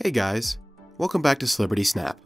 Hey guys, welcome back to Celebrity Snap.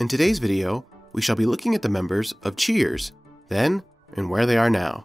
In today's video, we shall be looking at the members of Cheers, then and where they are now.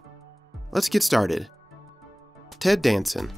Let's get started. Ted Danson.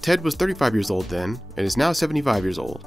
Ted was 35 years old then and is now 75 years old.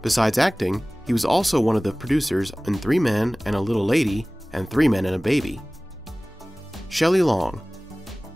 Besides acting, he was also one of the producers in Three Men and a Little Lady and Three Men and a Baby. Shelley Long.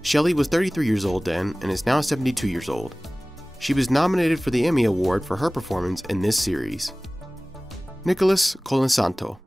Shelley was 33 years old then and is now 72 years old. She was nominated for the Emmy Award for her performance in this series. Nicholas Colasanto.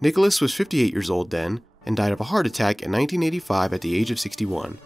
Nicholas was 58 years old then and died of a heart attack in 1985 at the age of 61.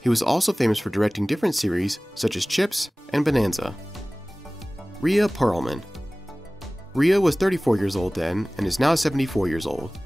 He was also famous for directing different series such as Chips and Bonanza. Rhea Perlman. Rhea was 34 years old then and is now 74 years old.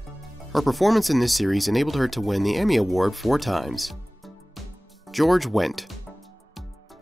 Her performance in this series enabled her to win the Emmy Award four times. George Wendt.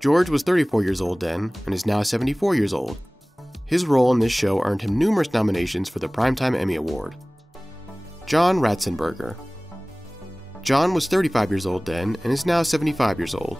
George was 34 years old then and is now 74 years old. His role in this show earned him numerous nominations for the Primetime Emmy Award. John Ratzenberger. John was 35 years old then and is now 75 years old.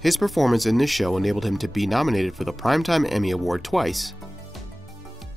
His performance in this show enabled him to be nominated for the Primetime Emmy Award twice.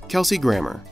Kelsey Grammer.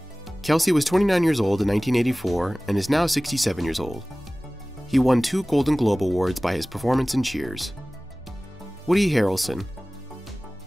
Kelsey was 29 years old in 1984 and is now 67 years old. He won two Golden Globe Awards by his performance in Cheers. Woody Harrelson.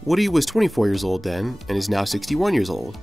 Woody was 24 years old then and is now 61 years old.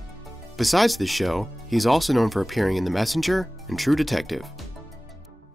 Besides this show, he is also known for appearing in The Messenger and True Detective.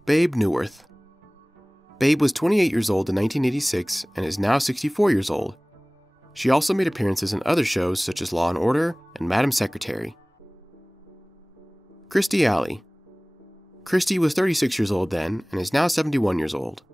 Bebe Neuwirth. Bebe was 28 years old in 1986 and is now 64 years old. She also made appearances in other shows such as Law and Order and Madam Secretary. Kirstie Alley. Kirstie was 36 years old then and is now 71 years old.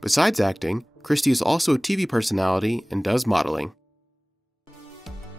Besides acting, Kirstie is also a TV personality and does modeling.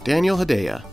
Daniel Hedaya.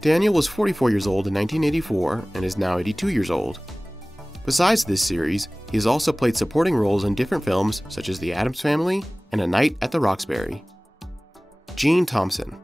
Daniel was 44 years old in 1984 and is now 82 years old. Besides this series, he has also played supporting roles in different films such as The Addams Family and A Night at the Roxbury. Jean Thompson.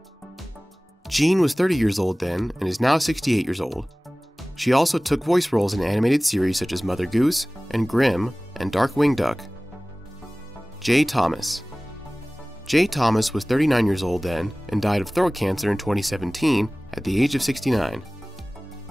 Jean was 30 years old then and is now 68 years old. She also took voice roles in animated series such as Mother Goose and Grimm and Darkwing Duck. Jay Thomas. Jay Thomas was 39 years old then and died of throat cancer in 2017 at the age of 69.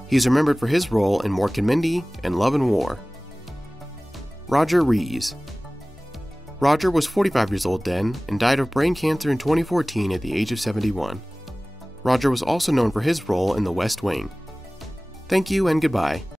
He is remembered for his role in Mork and Mindy and Love and War. Roger Rees. Roger was 45 years old then and died of brain cancer in 2014 at the age of 71. Roger was also known for his role in The West Wing. Thank you and goodbye.